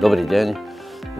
Dobrý deň,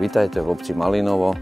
vítajte v obci Malinovo,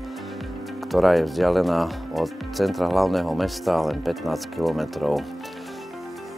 ktorá je vzdialená od centra hlavného mesta len 15 km.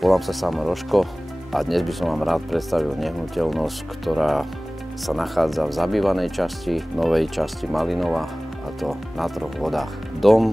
Volám sa Samo Roško a dnes by som vám rád predstavil nehnuteľnosť, ktorá sa nachádza v zabývanej časti novej časti Malinova a to na troch vodách. Dom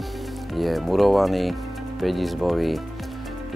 je murovaný, 5-izbový,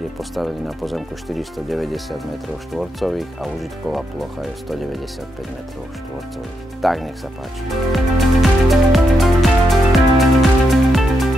je postavený na pozemku 490 m štvorcových a užitková plocha je 195 m štvorcových. Tak nech sa páči.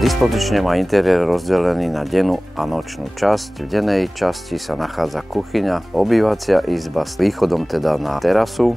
Dispozične má interiér rozdelený na dennú a nočnú časť. V dennej časti sa nachádza kuchyňa, obývacia izba s východom teda na terasu.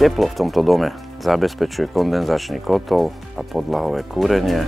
Teplo v tomto dome zabezpečuje kondenzačný kotol a podlahové kúrenie.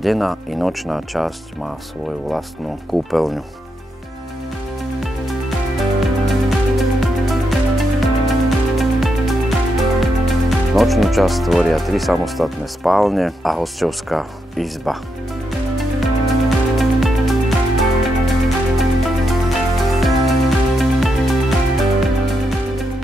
Denná i nočná časť má svoju vlastnú kúpeľňu. Nočnú časť tvoria tri samostatné spálne a hostovská izba.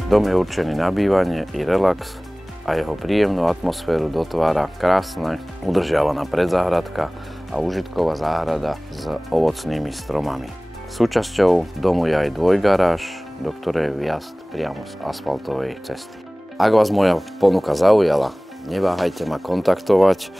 Dom je určený na bývanie i relax a jeho príjemnú atmosféru dotvára krásne udržiavaná predzáhradka a užitková záhrada s ovocnými stromami. Súčasťou domu je aj dvojgaráž, do ktorej je priamo z asfaltovej cesty. Ak vás moja ponuka zaujala, neváhajte ma kontaktovať,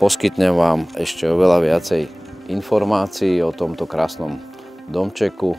poskytnem vám ešte oveľa viacej informácií o tomto krásnom domčeku.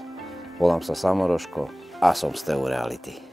Volám sa Samoroško a som z Teu Reality.